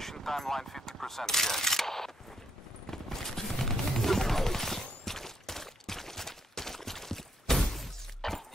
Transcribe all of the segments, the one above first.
timeline 50% check.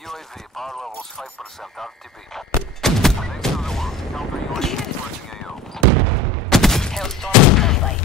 UAV, power levels 5% RTB. Thanks to the world. Counter UAV approaching AO. Hellstorm standby.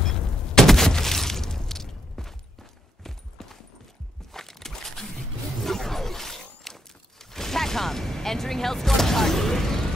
TACCOM, entering Hellstorm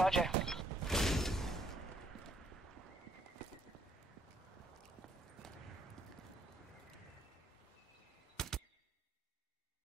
Roger.